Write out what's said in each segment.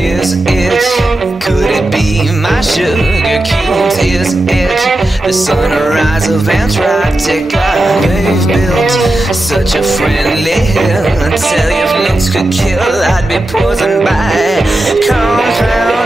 Is it? Could it be my sugar cubes? Is it the sunrise of Antrotica? They've built such a friendly hill. Tell you, if looks could kill, I'd be poisoned by compound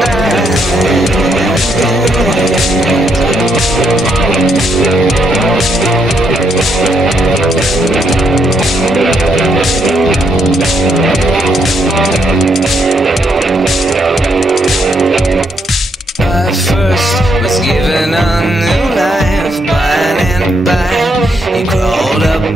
I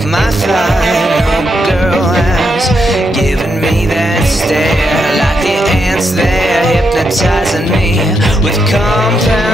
my thigh. No girl has given me that stare like the ants there, hypnotizing me with compound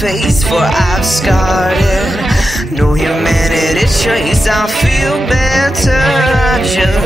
face, for I've scarred it. No humanity trace, I'll feel better. I just